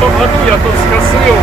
Тому году я тут скосив.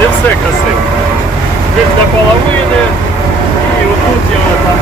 Не все косив. Десь до половини. І отут я там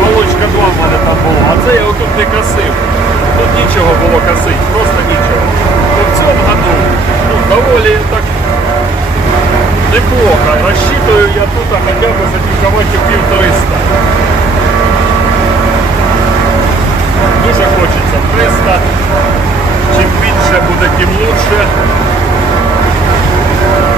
волочка 2 в мене там було. А це я отут не косив. Тут нічого було косити, просто нічого. То в цьому году ну, доволі так неплохо. Рассчитываю я тут а хотя бы запіковати пів 300. Дуже хочеться 300. Чим більше буде, тим лучше.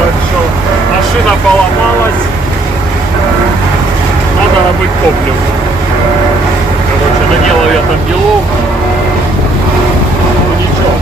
Так що машина поламалась. Надо робити топлив. Короче, наделал я там делов. Ну нічого.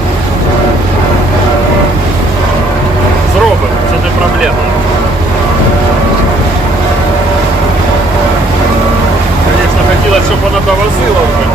Зробимо, це не проблема. Звісно, хотілося, щоб вона довозила вже.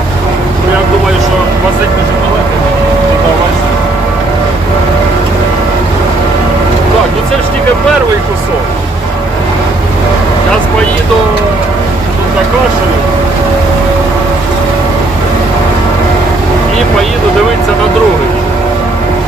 Ну, я думаю, що возить дуже далеко не довозить. Так, ну це ж тільки перший кусок. Зараз поїду до Кашелю і поїду дивитися на другий.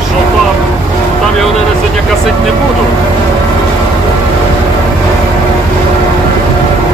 Що там? Там я вони не буду.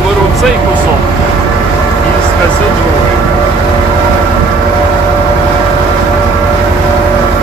Беру цей кусок і скосю другий.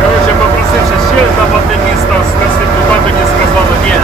Коротше, попросивши ще там одне місто скосити, то там мені сказали, ні,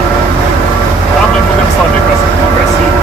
там ми будемо самі косити, ну косити.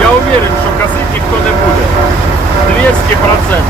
Я уверен, що косити ніхто не буде. 200%.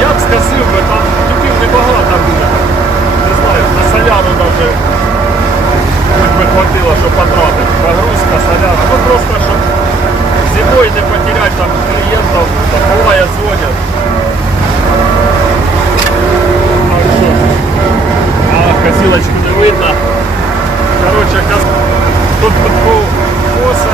Я б скосив би, там тупів небагато буде.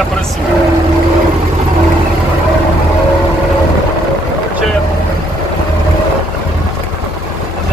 Я працюю. Короче,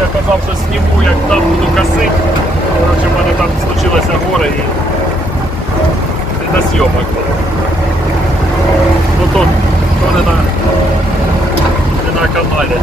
я казав, що сніму, там буду косити. Короче, в мене там случилося горе і не до зйомок. Ну то, то на, не на каналі.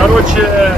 Короче,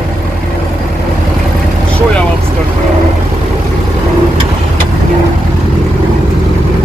що я вам скажу?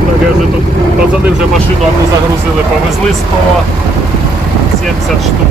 Я вже тут пацани вже машину одну загрузили, повезли 170 штук.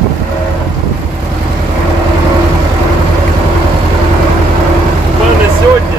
У мене сьогодні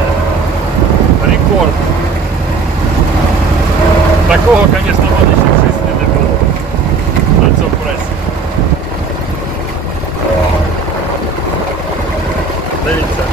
рекорд. Такого, звісно, в мене ще в житті не було. На цьому пресі. Дивіться.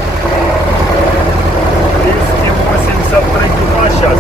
283 тюка зараз.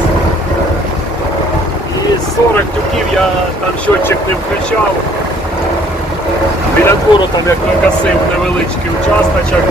І 40 тюків я там щотчик не включав. Біля двору там як накосив невеличкий участочок.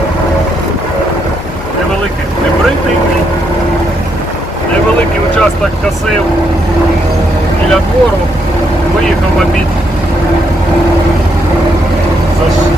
Невеликий, не бритий, невеликий участок косив. біля двору, виїхав обід.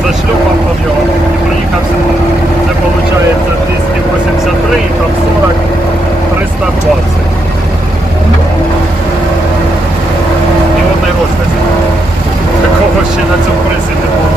Зашльопав там його і приїхав сюди. Це виходить 283 і там 40, 320. І одне розказі. Такого ще на цьому пресі не було.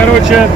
Коротше,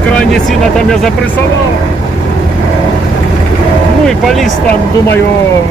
як крайнє сіно там я запресував. Ну і поліз там, думаю,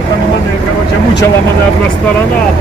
там мене, коротше, мучила мене одна сторона.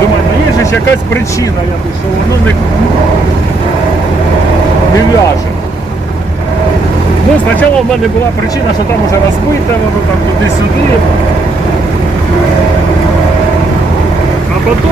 Думаю, ну є ж якась причина, я що воно не, не в'яже. Ну, спочатку в мене була причина, що там уже розбите, воно там туди-сюди. А потім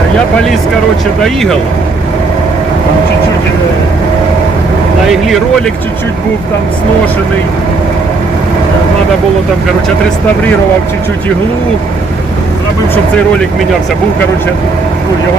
е, я поліз, коротше, до ігл. Чуть-чуть е, на іглі ролик чуть-чуть був там сношений. Надо було там, коротше, отреставрував чуть-чуть іглу. Зробив, щоб цей ролик мінявся. Був, коротше, ну, його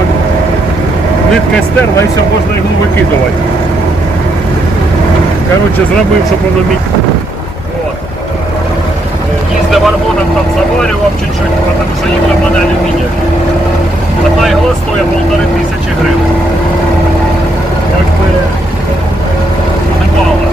нитка стерла і все, можна іглу викидувати. Коротше, зробив, щоб воно міг. Їздив аргоном там заварював чуть-чуть, тому що в мене алюмінієві. Одна ігла стоїть полтори тисячі гривень. Якби немало.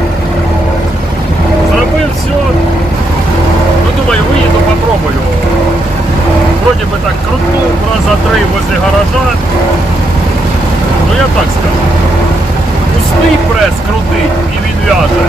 Зробив все. Ну думаю, виїду, попробую. Вроді би так крутнув раза три возле гаража. Ну я так скажу. Пустий прес крутий і він в'яже.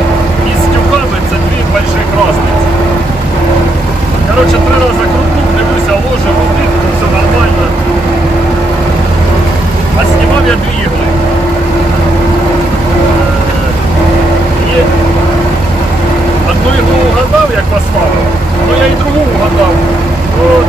І з тюками це дві больших разниці. Коротше, три рази крутнув, дивлюся, ложе, один, все нормально. А знімав я дві ігли. Е, І одну іглу угадав, як поставив, ну я і другу угадав. От,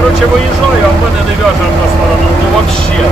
коротше, виїжджаю, а в мене не в'яже одна сторона. Ну вообще.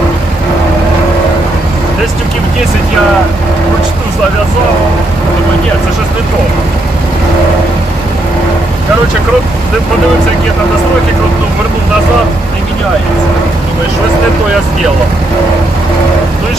Десь тюків 10 я вручну зав'язав. Думаю, ні, це щось не то. Коротше, крут, ти подивився, які я там настройки крутнув, вернув назад, не міняється. Думаю, щось не то я зробив.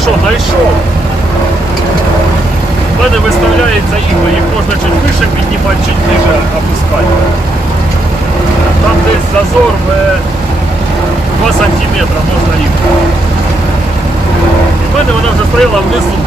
Що, знайшов. У мене виставляється ігли, їх можна чуть вище піднімати, чуть ниже опускати. Там десь зазор в е, 2 сантиметра можна їх. І в мене вона вже стояла внизу.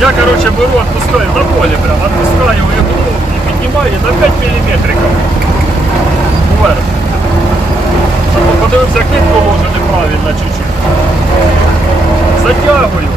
Я, короче, беру, отпускаю на поле прям, отпускаю иглу и піднімаю на 5 миллиметриков вверх. Подивився, китку може неправильно чуть-чуть. Затягую.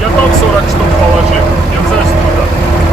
Я там 40 штук положил. Я взял ж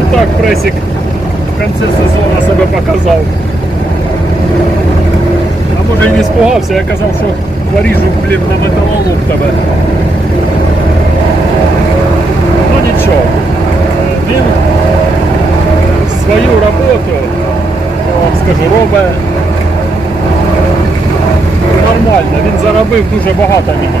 нормально. Він заробив дуже багато мені.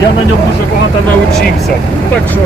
Я на ньому дуже багато навчився. Так що.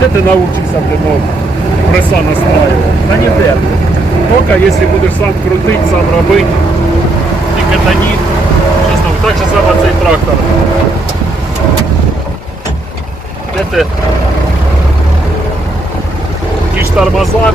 Де ти навчився, блін, ну, преса настраивать? Та ніде. Тільки якщо будеш сам крутити, сам робити. Тільки на них. Чесно, так же само цей трактор. Де ти? Ті ж тормоза,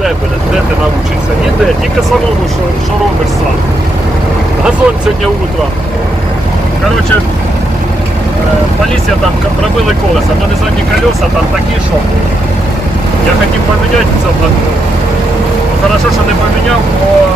ну де ти навчишся? Ніде, тільки самому, що, що робиш сам. Газон сьогодні утром. Коротше, е, поліція там пробили колеса, в мене задні колеса там такі, що я хотів поміняти цьому году. Ну, Хорошо, що не поміняв, бо е,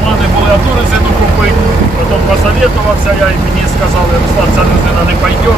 плани були одну резину купити, потім посоветувався я і мені сказали, Руслан, ця резина не пойде,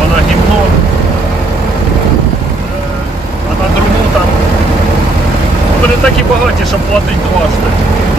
вона гімно. Е, А на другу там вони такі багаті, щоб платити дважди,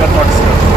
я так скажу.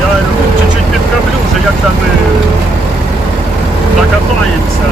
Я чуть-чуть підкаплю вже, як там ми докатаємося.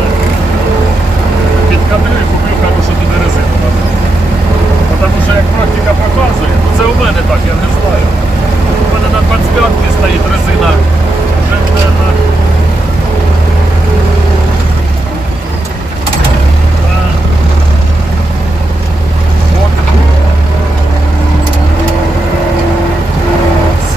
Підкаплю і куплю хорошу туди резину. Тому що як практика показує, ну це у мене так, я не знаю. У мене на 25 стоїть резина. Вже не на...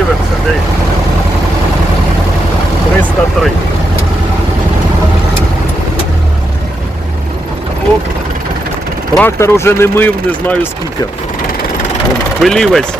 дивимося, де 303. Оп. Трактор уже не мив, не знаю скільки. Вон, Пилівець.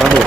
А ну.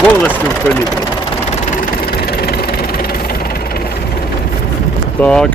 Повністю в пилі. Так.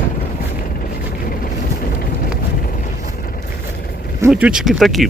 Ну, тючки такі.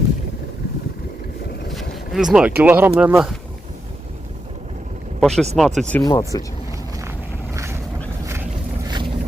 Не знаю, кілограм, наверное, по 16-17.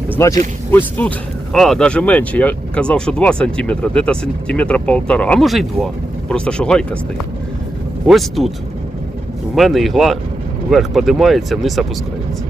Значить, ось тут, а, навіть менше. Я казав, що 2 см, де-то сантиметра полтора, а може й 2. Просто що гайка стоїть. Ось тут. В мене ігла вверх подимається, вниз опускається.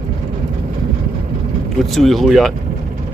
Оцю іглу я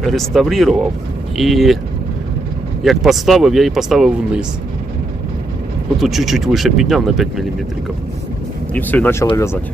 реставрував і як поставив, я її поставив вниз. Отут чуть-чуть вище підняв на 5 мм. І все, і почало в'язати.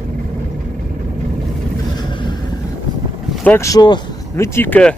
Так що не тільки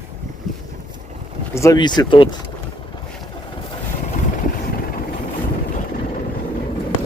зависить від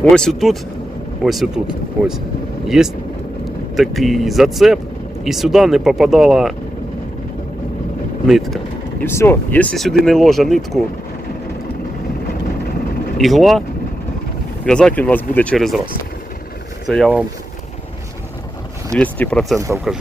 ось отут, ось отут, ось. Є такий зацеп, і сюди не попадала нитка. І все. Якщо сюди не ложа нитку ігла, в'язати він вас буде через раз. Це я вам 200% кажу.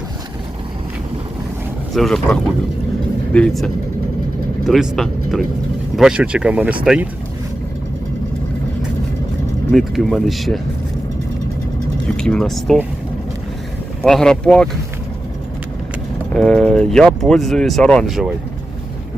Це вже проходить. Дивіться. 303. Два щотчика в мене стоїть. Нитки в мене ще тюків на 100. Агропак. Е, я пользуюсь оранжевою.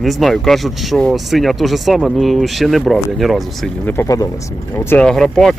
Не знаю, кажуть, що синя те же саме, ну ще не брав я ні разу синю, не попадалась мені. Оце агропак,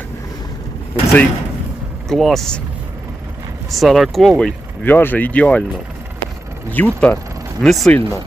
оцей клас 40 в'яже ідеально. Юта не сильно.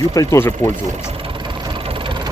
Юта й теж пользувався.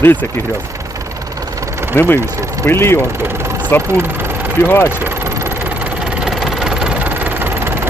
Дивіться, який грязь. Не мився. В пилі он тут. Сапун фігаче.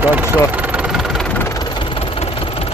Так що.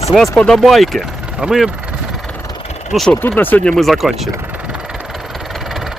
З вас подобайки. А ми. Ну що, тут на сьогодні ми закінчимо.